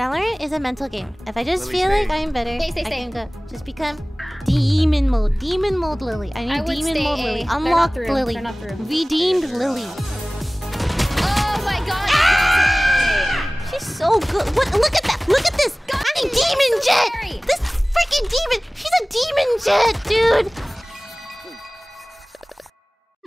Valorant is a mental game. If I just Lily, feel stay. like I'm better, Stay, stay, I can go. Just become demon mode. Demon mode Lily. I need I demon mode A. Lily. They're not Unlocked. Lily. They're not through. Redeemed Lily. Oh my god! Ah! She's so good. What? Look at that. Look at this. God, I'm she's demon so Jett. scary. This freaking demon. She's a demon Jett, dude.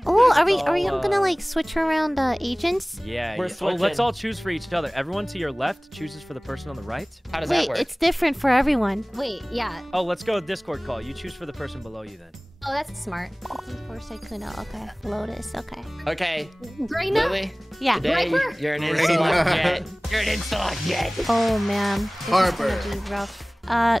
Oh, are we are we all, gonna like switch around uh, agents? Yeah. We're yeah. Oh, let's all choose for each other. Everyone to your left chooses for the person on the right. How does Wait, that work? it's different for everyone. Wait, yeah. Oh, let's go with Discord call. You choose for the person below you then. Oh, that's smart. Looking for Sykkuno. Okay. Lotus. Okay. Okay, Graina? Lily. Yeah. Today Viper? you're an Reyna. install Jett. You're an install Jett. Oh man. This Harbor. Is gonna be rough. Uh,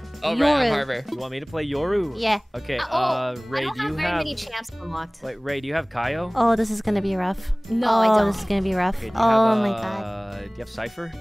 Oh, Yoru. right, on Harbor. You want me to play Yoru? Yeah. Okay. Uh, oh, Uh, Ray, I don't have you very have? many champs unlocked. Wait, Ray, do you have KAY/O? Oh, this is gonna be rough. No, oh, I don't. this is gonna be rough. Okay, oh have, my uh, god. Do you have Cypher?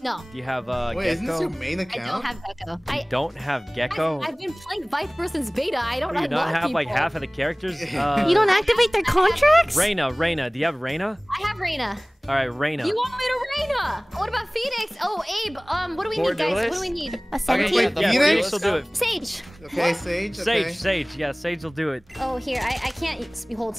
No, Do you have uh, Wait, Gekko? isn't this your main account? I don't have Gekko. I, Don't have Gekko? I've, I've been playing Viper since beta. I don't Do you not unlock have like half of the characters? Uh, you don't activate their contracts? Reyna, Reyna. Do you have Reyna? I have Reyna. All right, Reyna. You want me to Reyna? What about Phoenix? Oh, Abe. Um, what do we More need, guys? What do we need? A Sage. Okay, wait, yeah, Phoenix? Phoenix will do it. Sage. Okay, Sage. Okay. Sage, Sage. Yeah, Sage will do it. Oh, here. I, I can't hold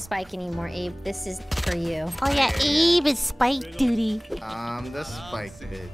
Spike anymore, Abe. This is for you. Oh yeah, Abe is spike duty. Um, the spike bitch.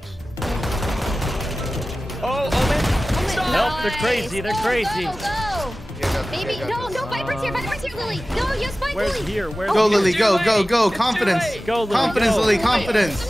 Oh, Omen. Oh my Nope, they're crazy, they're Go, crazy. Go, go. Yeah, got- Baby, no, no, Viper's here, Viper's here, Lily. No, you have Spike, Where's Lily. here? Where's Go. Lily, go, go, go! Confidence! Go, Lily, Confidence. Lily, confidence!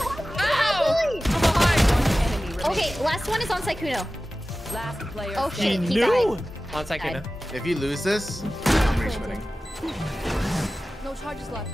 Okay, last one is on Sykkuno. Last player Oh shit, standing. he No. died. On second. If you lose this, I'm rage quitting. No charges left.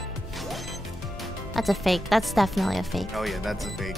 That's a fake. That's definitely a fake. Oh yeah, that's a fake.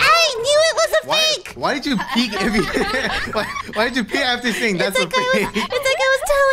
I knew it was a Why? fake. Why did you peek? If you, why, why did you peek after saying that's it's a like I was, fake? it's I was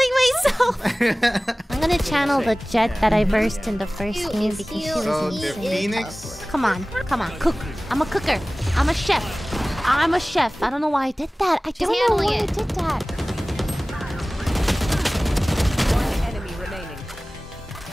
telling myself. I'm gonna channel the Jett that I versed in the first game because she was so insane. Phoenix. Come on, come on, cook. I'm a cooker. I'm a chef. I'm a chef. I don't know why I did that. I don't know handling why I did that. One enemy remaining.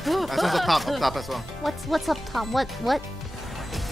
That's one's up top, up top as well. What's what's up top? What what?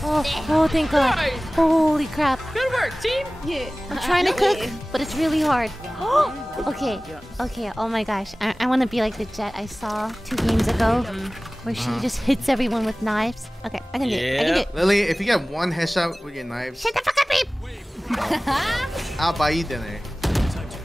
Oh, oh, thank God. Holy crap. Good work, team. Yeah. I'm trying to cook, but it's really hard. okay, okay, oh my gosh. I, I want to be like the Jett I saw two games ago, where she Uh-huh. just hits everyone with knives. Okay, I can do it. I can do it. Lily, if you get one headshot with your knives, Shut the fuck up, babe! I'll buy you dinner.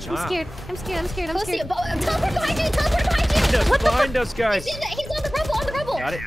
I'm scared. I'm scared. I'm scared. I'm scared. teleport behind you, teleport behind you. Just behind us, guys. He's, in the, he's on the rubble, on the rubble. Got it.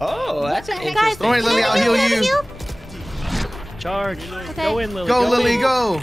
Oh, that's an the heck? Guys, interesting. Don't worry, Lily, I I'll heal can I you. Charge. Okay. Go in, Lily. Go, Lily, in. go!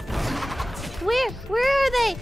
Where? Where are they?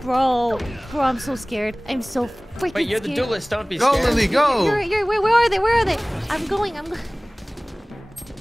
Bro, bro, I'm so scared. I'm so freaking scared. Wait, you're the duelist. Don't be Go, scared. Go, Lily, You're, go! you're, where, where are they? Where are they? I'm going. I'm going.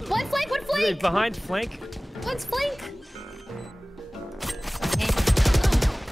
One flank, one flank. Behind flank. One's flank.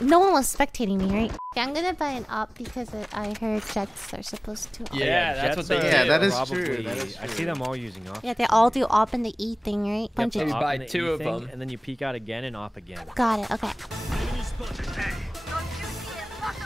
No one was spectating me, right? Okay, I'm gonna buy an op because it, I heard Jetts are supposed to. op. Yeah, that's what they are do. Yeah, that is probably- true, that is I see them all using off. Yeah, they all do op and the E thing, right? Yep, Bunch of Maybe op buy two E of them. and then you peek out again and op again. Got it. Okay.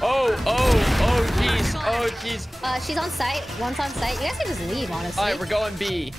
Oh, oh, oh, jeez. Oh, jeez. Uh, she's on site. One's on site. You guys can just leave, honestly. All right, we're going B.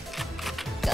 Go.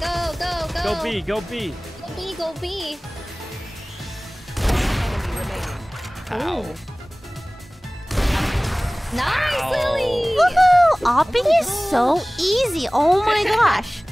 Go, go, go. Go B. Go B. Go B, go B. Ow. Nice, Ow. Lily. Woohoo! Opping is so easy. Oh my gosh.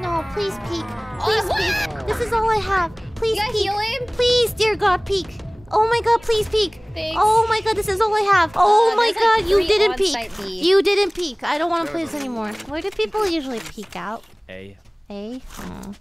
No, please peek. Please Oh, peek. This is all I have. Please You peek. heal him? Please, dear God, peek. Oh my God, please peek. Thanks. Oh my God, this is all I have. Oh Uh, my there's, like, God, you didn't peek. on-site You didn't peek. I don't want to play this anymore. Where do people usually peek out? A. A? Oh.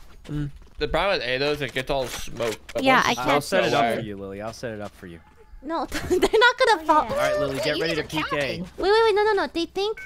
The problem with A though is it gets all smoked. but Yeah, I can't I'll set it up for you, Lily. I'll set it up for you. No, they're not gonna fall. All right, Lily, get You ready to guys are peek A. capping. Wait, wait, wait, no, no, no. They think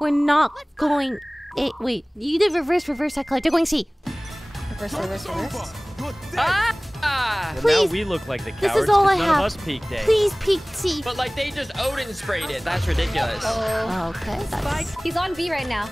we're not going. A wait, you did reverse, reverse psychology. They're going C. Reverse, reverse, reverse. Ah! Well, Please. now we look like the is cowards. all 'cause I none have. of us peeked A. Please peek C. But like they just Odin sprayed it. That's ridiculous. Oh. Okay. That's... He's on B right now.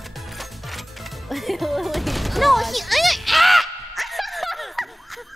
Lily. No, he. I, ah!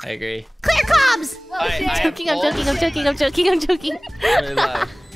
I agree. Clear comms. Oh, I- shit. I I'm joking. I'm joking. I'm joking. I'm joking. I'm joking. Really.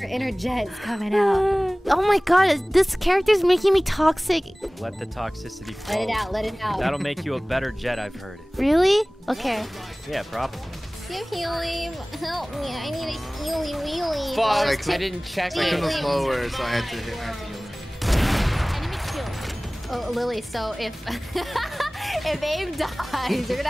Her inner Jett's coming out. Oh my god, this character's making me toxic. Let the toxicity flow. Let it out, let it out. That'll make you a better Jett, I've heard. Really? Okay. Yeah, probably. Give healing. Help me. I need a healing wheelie. Fuck, I didn't check Second it. was lower, so I had to hit. I had to heal. Oh, Lily, so if if Abe dies, you're gonna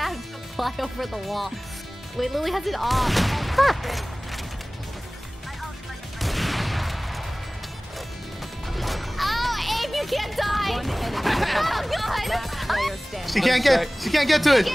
have to fly over the wall. Wait, Lily has it off. Fuck. Oh, Abe, you can't die. Oh God. Last player standing. She can't get. She can't get to it.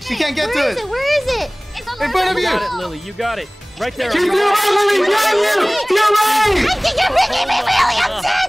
She can't get Where to it. it? Where is it? It's In front of You you. got it, Lily. You got it. Right there. She's on you're your- right, Lily. You're right. I think you're making me really upset.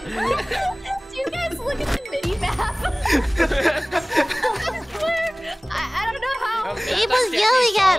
Do you guys look at the mini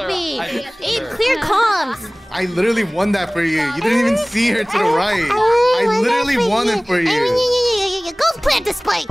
yelling at me. Abe, clear comms. I literally won that for you. You didn't even see her to the right. I literally won it for you. Go plant the spike.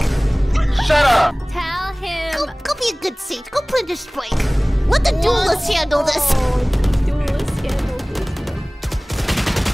Shut up. Tell him. Go, go be a good sage. Go plant the spike. Let the duelist handle this.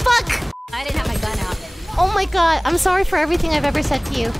Fuck. I didn't have my gun out. Oh my god. I'm sorry for everything I've ever said to you.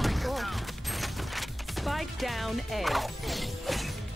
Spike down A.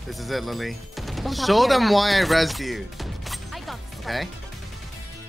This is it, Lily. Don't talk Show them right why I rezzed you. I got Okay?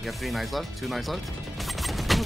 You have three knives left? Two knives left?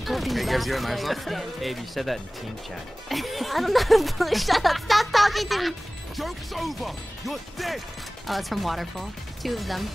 now. Okay, you have zero knives Player left? Abe, you said that in team chat. I don't know how to Shut up. Stop talking to me. Joke's over. You're dead. Oh, it's from Waterfall. Two of them.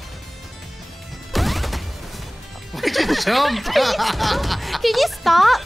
Why'd you jump? Can you stop?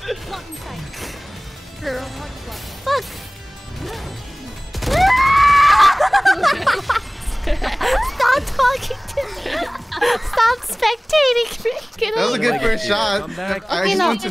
Fuck. Stop talking to me. Stop spectating me. Get That was a good first yeah, shot. come back. I Okay, just no. want to.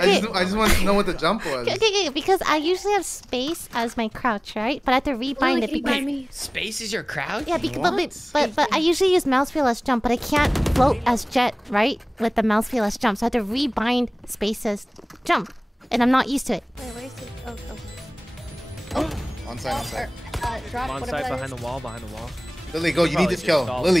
I just, I just want to know what the jump was. Okay, okay, okay, because I usually have space as my crouch, right? But I have to rebind it because Space is your crouch? yeah, because, but, What? but, but but I usually use mouse wheel as jump, but I can't float as jet, right? With the mouse wheel as jump, so I have to rebind space as jump, and I'm not used to it. Wait, where's it? Oh, okay. On side, on side. Uh, drop On site behind the wall, behind the wall. Lily, go. You need this kill. stall Lily,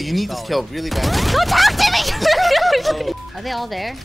you just need this kill really bad. Don't talk to me. Are they all there?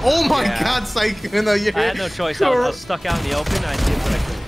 Oh my Yeah. god, Psycho. You're. I had no choice. I was, I was stuck out in the open. I did what I could.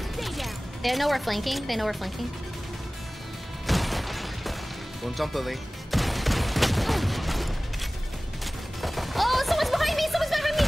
They know we're flanking. They know we're flanking. Don't jump, Lily. Oh, someone's behind me! Someone's behind me!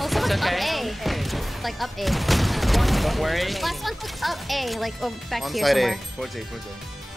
Oh, someone's okay. up A. Like up A. Don't worry. Last one's like up A, like oh, back On here side somewhere. A. Towards A, towards A.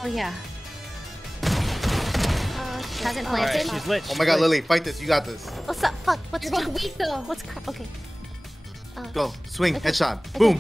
Oh yeah. Oh, Hasn't All right, planted. she's lit. Oh my god, Lily, fight this. You got this. What's up? Fuck. What's You're both weak though. What's cr- okay? Go. Oh. Swing. Okay. Headshot. Okay. Boom.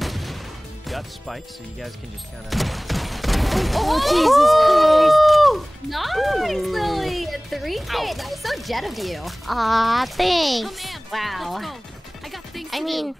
Got spikes, so you guys can just kind of. Oh, oh, Jesus Christ! Nice, Lily. A 3K. That was so Jett of you. Aw, thanks. Wow. I mean,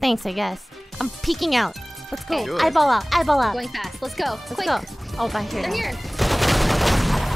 thanks, I guess. I'm peeking out. Let's go. Good. Eyeball out. Eyeball out. Going fast. Let's go. Let's Quick. go. Oh, by here. They're now. here.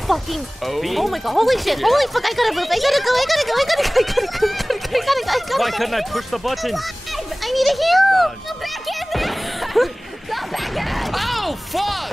Fucking. Oh. Oh my god. Holy shit. Holy fuck. I gotta move. I gotta go. I gotta go. I gotta go. I gotta go. I gotta go. I gotta go. I gotta Why couldn't I push the button? I need a heal. Go back in there. go back in. Oh, fuck!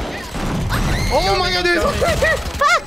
Oh my god, there's. Fuck.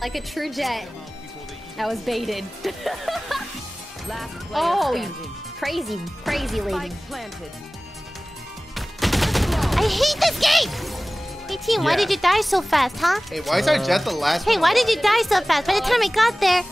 Like a true Jett. I was baited. Last Oh, standing. Crazy, crazy lady. I hate this game. Hey team, why did you die so fast, huh? Hey, why is our Jett the last Hey, one? why did you die so fast? By the time I got there,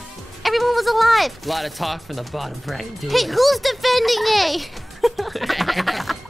everyone was alive. A lot of talk from the bottom bracket, dude. Hey, who's defending A?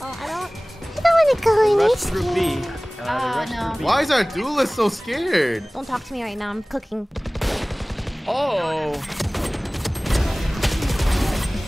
oh, I don't. I don't want to go in Rush this through B. game. Uh, Oh, no. B. Why is our duelist so scared? Don't talk to me right now. I'm cooking. Oh.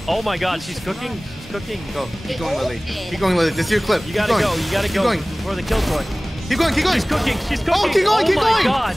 Oh my god, she's cooking. She's cooking. Go. Keep going, Lily. Keep going, Lily. This is your clip. You gotta go. You gotta Keep go going. before the kill toy. Keep going. Keep going. She's cooking. She's oh, cooking. Oh, keep going, keep going. Oh my going. god.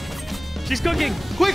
She's cooking. Quick.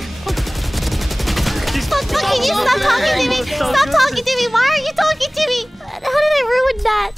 She's Stop talking! You stop talking to me! Stop talking to me! Why are you talking to me? How did I ruin that?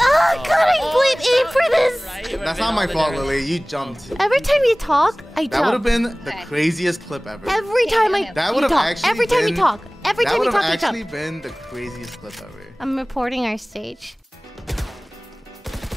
Ah, oh god, I blame aim for this! That's not my fault, Lily. You jumped. Every time you talk, I jump. That would have been the Okay. craziest clip ever. Every time I That you would have talk. actually Every time been, you talk. Every that time you would talk, have you actually been the craziest clip ever. I'm reporting our stage.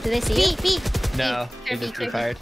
Do they see you? B, B. No, he Careful, just careful. refired.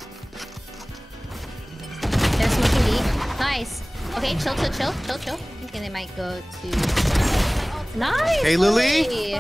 They're smoking B. Nice. Okay, chill, chill, chill, chill, chill. Okay, they might go to. Nice. Hey, Lily.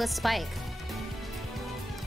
Spike down A. Oh, the spike.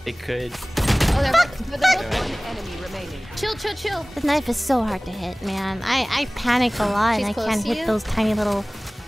It could. Oh, they're, they're, they're One enemy remaining. chill, chill, chill. The knife is so hard to hit, man. I, I panic a lot She's and I can't hit you? those tiny little...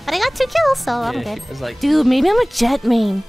But I got two kills, so I'm good. Like. Dude, maybe I'm a Jett main.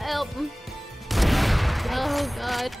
Help. Oh, oh god.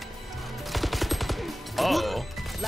Oh.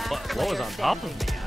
What, what was on top of me?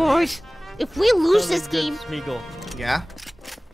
Gosh, if we lose this a good game, Smeagol. Yeah.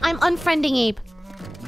I'm unfriending Abe.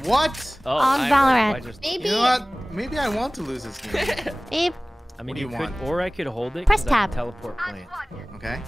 What? Oh, On I- Valorant. I, just, Maybe. You know what? Maybe I want to lose this game. Abe, I mean, What do you, you could, want? or I could hold it. Press 'cause I can tab. Teleport plant. Okay.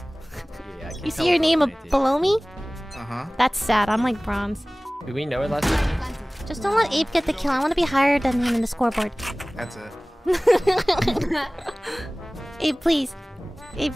Yeah, I can you see your name plant ab- it. below me? Uh huh. That's sad. I'm like bronze. Did we know it last time? Just don't let Abe get the kill. I want to be higher than him in the scoreboard. That's it. Abe, please. Abe.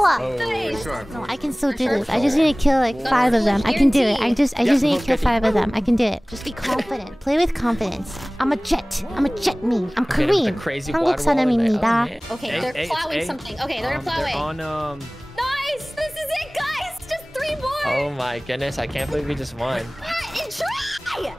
Oh, nice. Oh, no, I can still do this. I just need to kill like five of them. I can do it. I just I just need to kill five of them. I can do it. Just be confident. Play with confidence. I'm a Jett. I'm a Jett me. I'm Korean. 한국 사람입니다. Oh, okay, they're plowing something. Okay, they're um, plowing. They're on um. Nice. This is it, guys. Just three more. Oh my goodness! I can't believe we just won. Yeah, Try.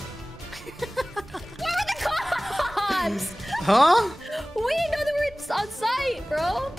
Where were the cops? Huh? We didn't know they were on site, bro.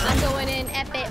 I'm going in epic.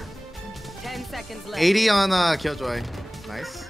Ten seconds left. 80 on uh, Killjoy. Nice.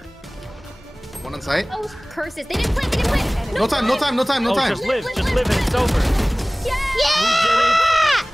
One on site. Oh, curses. They didn't play, they didn't play. No time, no time, no time, no oh, time. just live, just live, and it's over. Yeah!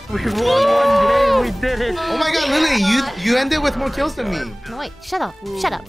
We won one game. We did it. Oh my god, Lily, you you ended with more kills than me. No, wait. Shut up. Shut up.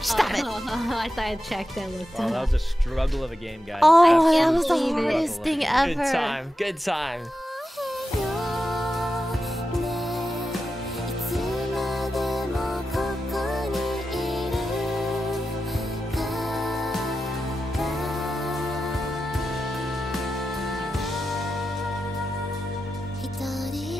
Stop it. I thought I checked and looked. Wow, that was a struggle of a game, guys. Oh, that was the believe hardest thing ever. Good time. Good time.